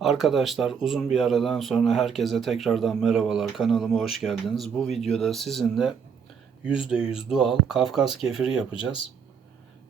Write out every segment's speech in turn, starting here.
Arkadaşlar uzun bir aradan sonra herkese tekrardan merhabalar kanalıma hoş geldiniz. Bu videoda sizinle %100 doğal Kafkas kefiri yapacağız.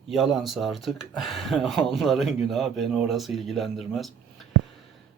Yalansa artık onların günahı beni orası ilgilendirmez.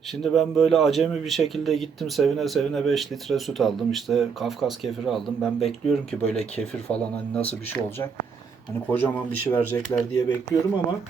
Şimdi ben böyle acemi bir şekilde gittim sevine sevine 5 litre süt aldım. İşte Kafkas kefiri aldım. Ben bekliyorum ki böyle kefir falan hani nasıl bir şey olacak. Hani kocaman bir şey verecekler diye bekliyorum ama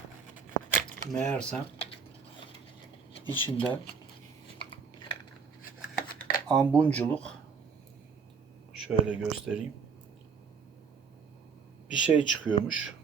meğersem içinde ambunculuk şöyle göstereyim. Bir şey çıkıyormuş.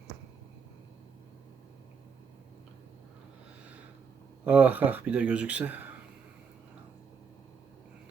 Ah ah bir de gözükse.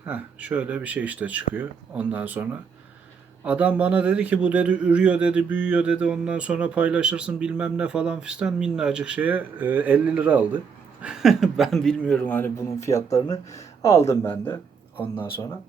Heh, şöyle bir şey işte çıkıyor. Ondan sonra adam bana dedi ki bu dedi ürüyor dedi büyüyor dedi ondan sonra paylaşırsın bilmem ne falan fistan minnacık şeye e, 50 lira aldı. ben bilmiyorum hani bunun fiyatlarını. Aldım ben de ondan sonra.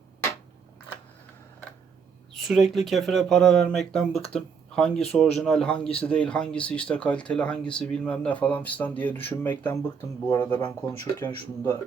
Sürekli kefire para vermekten bıktım. Hangisi orijinal, hangisi değil, hangisi işte kaliteli, hangisi bilmem ne falan fistan diye düşünmekten bıktım. Bu arada ben konuşurken şunu da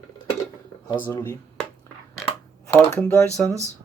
hazırlayayım. Farkındaysanız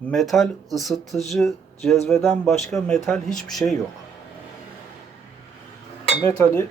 metal ısıtıcı cezveden başka metal hiçbir şey yok. Metali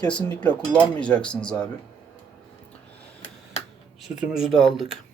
kesinlikle kullanmayacaksınız abi. Sütümüzü de aldık.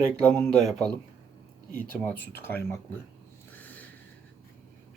Reklamını da yapalım. İtimat süt kaymaklı.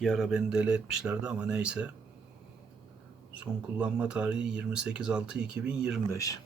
Bir ara beni deli etmişlerdi ama neyse. Son kullanma tarihi 28.6.2025.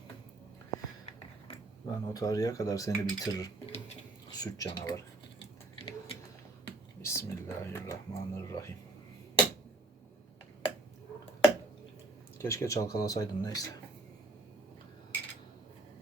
Ben o tarihe kadar seni bitiririm. Süt canavarı. Bismillahirrahmanirrahim. Keşke çalkalasaydım neyse.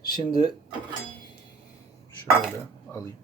Şimdi şöyle alayım.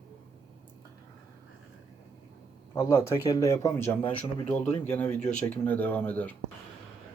Vallahi tek elle yapamayacağım. Ben şunu bir doldurayım gene video çekimine devam ederim.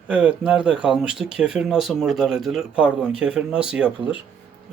Evet nerede kalmıştık? Kefir nasıl mırdar edilir? Pardon kefir nasıl yapılır?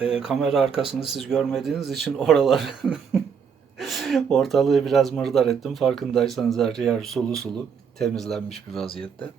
Ee, kamera arkasını siz görmediğiniz için oralar ortalığı biraz mırdar ettim. Farkındaysanız her yer sulu sulu temizlenmiş bir vaziyette.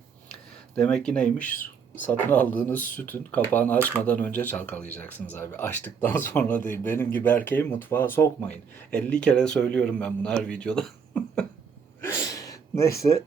Demek ki neymiş? Satın aldığınız sütün kapağını açmadan önce çalkalayacaksınız abi. Açtıktan sonra değil. Benim gibi erkeği mutfağa sokmayın. 50 kere söylüyorum ben bunu her videoda. Neyse.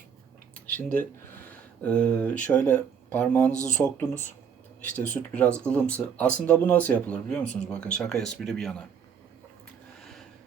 Şimdi e, şöyle parmağınızı soktunuz. İşte süt biraz ılımsı. Aslında bu nasıl yapılır biliyor musunuz? Bakın şaka espri bir yana.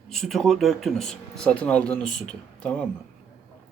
Sütü döktünüz. Satın aldığınız sütü. Tamam mı?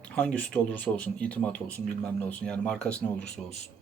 Hangi süt olursa olsun, itimat olsun, bilmem ne olsun. Yani markası ne olursa olsun.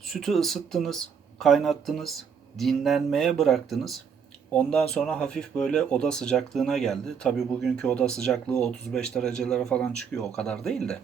Sütü ısıttınız, kaynattınız, dinlenmeye bıraktınız. Ondan sonra hafif böyle oda sıcaklığına geldi. Tabii bugünkü oda sıcaklığı 35 derecelere falan çıkıyor. O kadar değil de.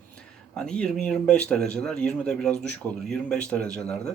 Hani 20-25 dereceler, 20 de biraz düşük olur. 25 derecelerde.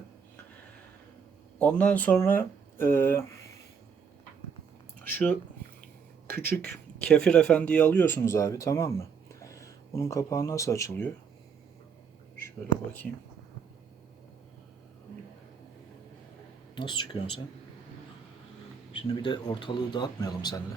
Ondan sonra e, şu küçük kefir efendiyi alıyorsunuz abi tamam mı? Bunun kapağı nasıl açılıyor? Şöyle bakayım. Nasıl çıkıyorsun sen? Şimdi bir de ortalığı dağıtmayalım seninle.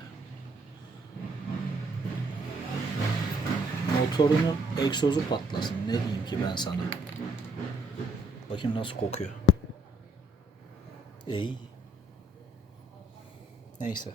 Motorunun egzozu patlasın. Ne diyeyim ki ben sana? Bakayım nasıl kokuyor. İyi. Neyse.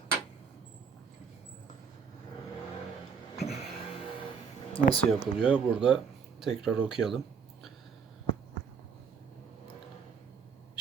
Nasıl yapılıyor? Burada tekrar okuyalım.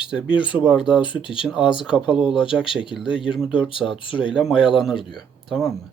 İşte bir su bardağı süt için ağzı kapalı olacak şekilde 24 saat süreyle mayalanır diyor. Tamam mı?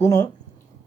Bunu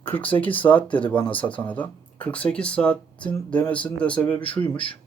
48 saat dedi bana satan adam. 48 saatin demesinin de sebebi şuymuş.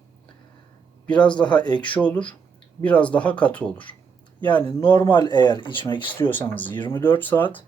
Biraz daha ekşi olur, biraz daha katı olur. Yani normal eğer içmek istiyorsanız 24 saat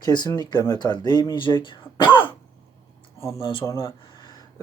kesinlikle metal değmeyecek. Ondan sonra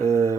e,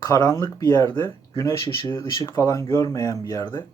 karanlık bir yerde, güneş ışığı, ışık falan görmeyen bir yerde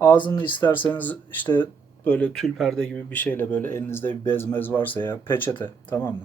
ağzını isterseniz işte böyle tül perde gibi bir şeyle böyle elinizde bir bezmez varsa ya peçete tamam mı?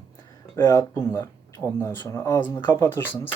Veya bununla ondan sonra ağzını kapatırsınız.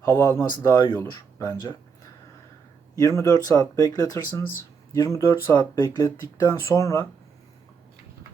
Hava alması daha iyi olur bence. 24 saat bekletirsiniz. 24 saat beklettikten sonra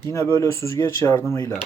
yine böyle süzgeç yardımıyla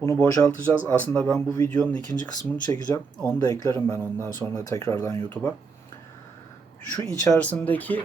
bunu boşaltacağız. Aslında ben bu videonun ikinci kısmını çekeceğim. Onu da eklerim ben ondan sonra tekrardan YouTube'a. şu içerisindeki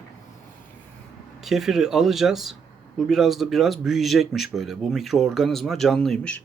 kefiri alacağız. Bu biraz da biraz büyüyecekmiş böyle. Bu mikroorganizma canlıymış.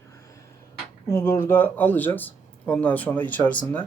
Bunu burada alacağız. Ondan sonra içerisinde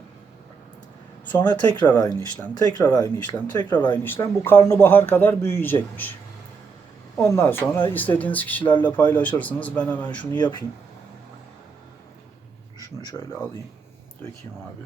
sonra tekrar aynı işlem, tekrar aynı işlem, tekrar aynı işlem. Bu karnabahar kadar büyüyecekmiş. Ondan sonra istediğiniz kişilerle paylaşırsınız. Ben hemen şunu yapayım. Şunu şöyle alayım. Dökeyim abi.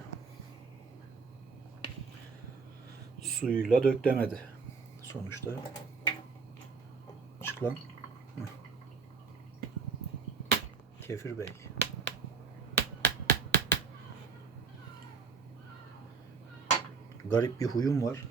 Suyuyla dök demedi. Sonuçta. Çık lan. Kefir Bey. Garip bir huyum var.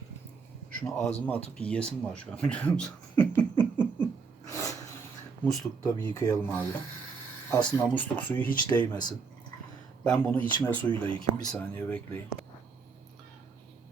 Şunu ağzıma atıp yiyesim var şu an biliyor musun? Muslukta bir yıkayalım abi. Aslında musluk suyu hiç değmesin. Ben bunu içme suyuyla yıkayayım. Bir saniye bekleyin.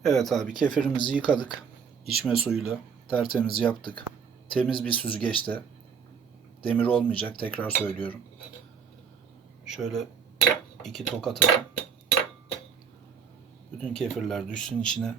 Evet abi kefirimizi yıkadık. İçme suyuyla tertemiz yaptık. Temiz bir süzgeçte. Demir olmayacak tekrar söylüyorum. Şöyle iki tokat atın. Bütün kefirler düşsün içine.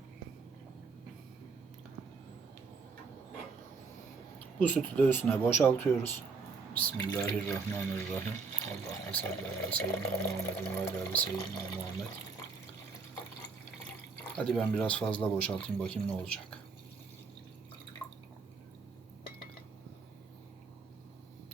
Bu sütü de üstüne boşaltıyoruz. Bismillahirrahmanirrahim. Allahümme salli ala seyyidina Muhammedin ve ala seyyidina Muhammed. Hadi ben biraz fazla boşaltayım bakayım ne olacak.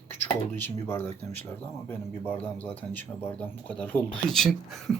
Küçük olduğu için bir bardak demişlerdi ama benim bir bardağım zaten içme bardağım bu kadar olduğu için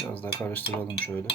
Biraz daha karıştıralım şöyle.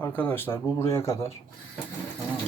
Arkadaşlar bu buraya kadar. Tamam mı?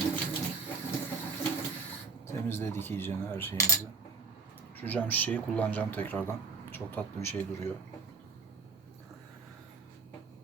Temizledik iyicene her şeyimizi. Şu cam şişeyi kullanacağım tekrardan. Çok tatlı bir şey duruyor.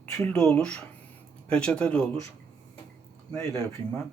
Tül de olur. Peçete de olur. Ne ile yapayım ben?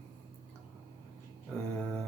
Ee,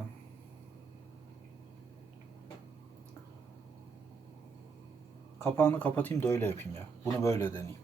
kapağını kapatayım da öyle yapayım ya. Bunu böyle deneyeyim.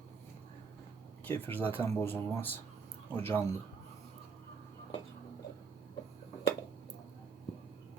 Kefir zaten bozulmaz. O canlı.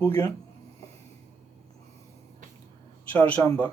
Bugün çarşamba.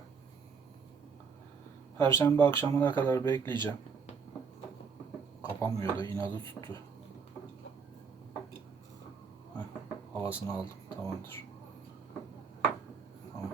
Perşembe akşamına kadar bekleyeceğim. Kapanmıyor da inadı tuttu. Heh, havasını aldım. Tamamdır. Tamam.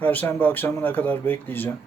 Perşembe akşamına kadar bekleyeceğim.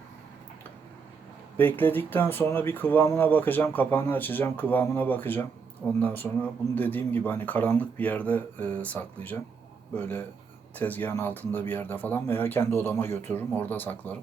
Bekledikten sonra bir kıvamına bakacağım. Kapağını açacağım. Kıvamına bakacağım. Ondan sonra bunu dediğim gibi hani karanlık bir yerde e, saklayacağım. Böyle tezgahın altında bir yerde falan veya kendi odama götürürüm. Orada saklarım.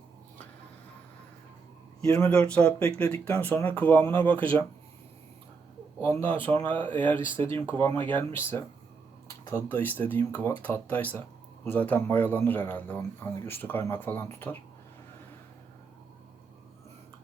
24 saat bekledikten sonra kıvamına bakacağım. Ondan sonra eğer istediğim kıvama gelmişse, tadı da istediğim kıva, tattaysa, bu zaten mayalanır herhalde. Hani üstü kaymak falan tutar.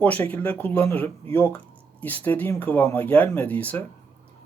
O şekilde kullanırım. Yok istediğim kıvama gelmediyse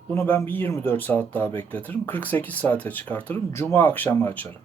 bunu ben bir 24 saat daha bekletirim. 48 saate çıkartırım. Cuma akşamı açarım.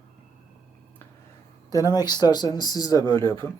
Denemek isterseniz siz de böyle yapın.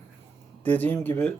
Dediğim gibi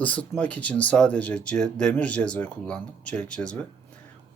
ısıtmak için sadece ce- demir cezve kullandım. Çelik cezve.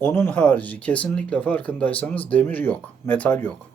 Onun harici kesinlikle farkındaysanız demir yok. Metal yok.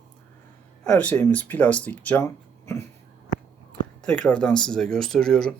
Her şeyimiz plastik, cam. Tekrardan size gösteriyorum.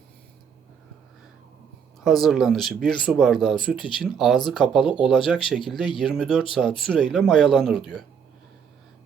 Hazırlanışı bir su bardağı süt için ağzı kapalı olacak şekilde 24 saat süreyle mayalanır diyor.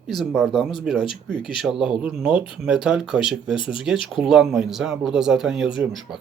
Bizim bardağımız birazcık büyük inşallah olur. Not, metal kaşık ve süzgeç kullanmayınız. Ha, burada zaten yazıyormuş bak.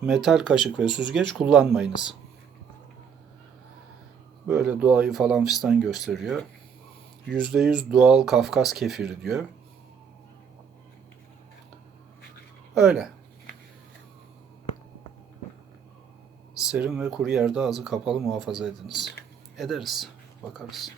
Metal kaşık ve süzgeç kullanmayınız. Böyle doğayı falan fistan gösteriyor. %100 doğal Kafkas kefiri diyor. Öyle. Serin ve kuru yerde ağzı kapalı muhafaza ediniz. Ederiz. Bakarız.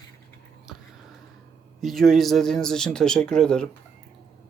Videoyu izlediğiniz için teşekkür ederim.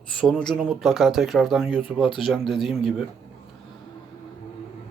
Sonucunu mutlaka tekrardan YouTube'a atacağım dediğim gibi.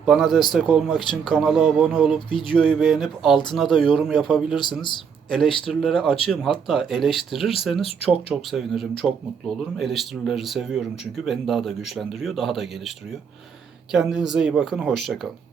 Bana destek olmak için kanala abone olup videoyu beğenip altına da yorum yapabilirsiniz. Eleştirilere açığım. Hatta eleştirirseniz çok çok sevinirim. Çok mutlu olurum. Eleştirileri seviyorum çünkü beni daha da güçlendiriyor, daha da geliştiriyor. Kendinize iyi bakın. Hoşçakalın.